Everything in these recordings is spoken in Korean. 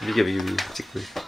미겨 미겨 미겨 찍고 있어.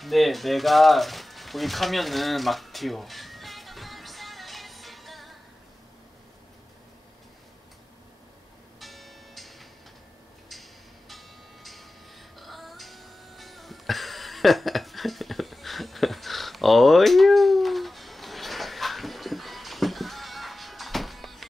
근데 내가 고익하면은 막 튀어. 어휴